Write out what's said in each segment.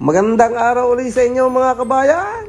Magandang araw ulit sa inyo mga kabayan.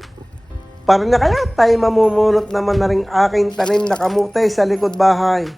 Para na kaya tayo mamumunot naman na rin aking tanim na kamutay sa likod bahay.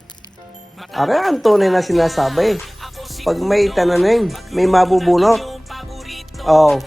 Are ang tunay na sinasabi. Pag may itananim, may mabubunot. Oh,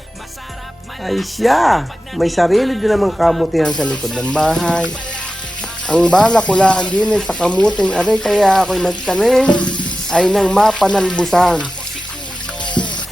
ay siya. May sarili din namang kamutihan sa likod ng bahay. Ang bala ko laan din sa kamuting are kaya ako'y nagtanim ay nang mapanalbusan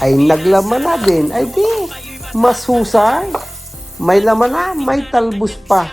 ay naglaman na din. Ay di, mas husay. May laman may talbos pa.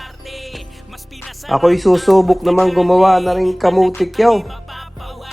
Ako'y susubok naman gumawa na rin kamutik yaw.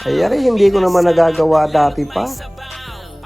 Ay ari, hindi ko naman nagagawa dati pa.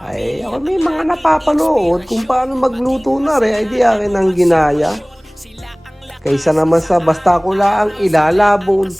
Ay, ako may mga napapanood kung paano magluto na rin. Ay di akin ang ginaya. Kaysa naman sa basta ko lang ilalabon.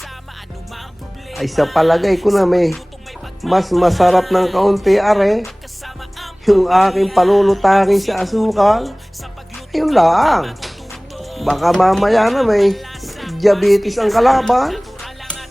Ay sa palagay ko na may mas masarap ng kaunti are yung aking palulutakin sa asukal, yun lang. Baka mamaya na may diabetes ang kalaban.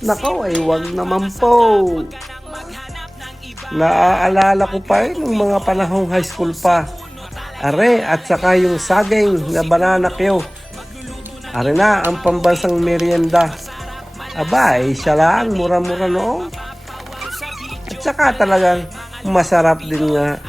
Nakaw ay wag naman po. Naaalala ko pa eh, nung mga panahong high school pa. Are, at saka yung saging na banana kyo. Are na, ang pambansang merienda. Aba, eh, siya lang, mura-mura noon. At saka talagang masarap din nga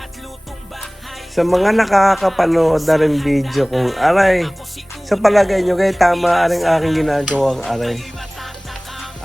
sa mga nakakapanood na rin video kong aray, sa palagay nyo kay tama aring aking ginagawang aray.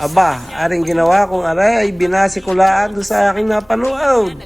Aba, aring ginawa kong aray ay binasi ko laan sa aking napanood.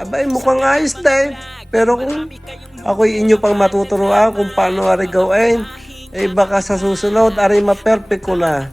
Aba, ay mukhang ayos din. Pero kung ako'y inyo pang matuturuan kung paano aray gawin, eh baka sa susunod aray ma-perfect ko na.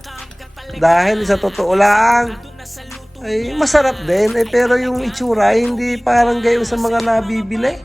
Dahil sa totoo lang, ay masarap din eh, pero yung itsura ay hindi parang gayon sa mga nabibili.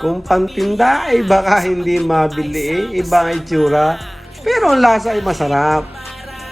Kung pantinda ay baka hindi mabili eh, iba ang itsura. Pero ang lasa ay masarap.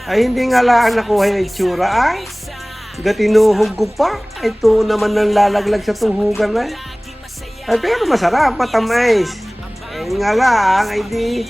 Ay hindi nga laan nakuha yung itsura ay. Gatinuhog ko pa. Ito naman nang lalaglag sa tuhugan eh. Ay pero masarap, matamis. Eh nga lang, ay di.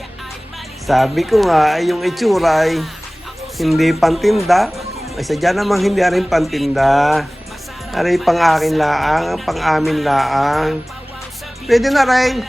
Sabi ko nga, ay yung itsura ay hindi pantinda. Ay sadya namang hindi rin pantinda. Aray pang akin laang, pang amin laang. Pwede na rin.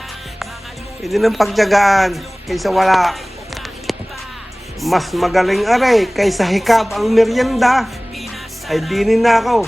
Pwede nang pagtyagaan kaysa wala. Mas magaling aray kaysa hikab ang merienda. Ay dinin na ako.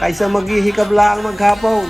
Kaysa maghihikab laang maghapon.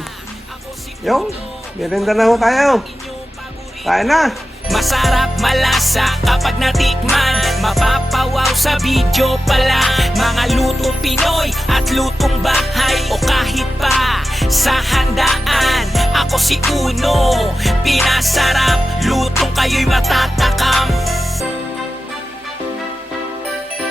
Yo, merienda na ho tayo. Kaya na. Masarap malasa kapag natikman Mapapawaw sa video pala mga lutong Pinoy at lutong bahay o kahit pa sa handaan. Ako si Uno, pinasarap, lutong kayo'y matat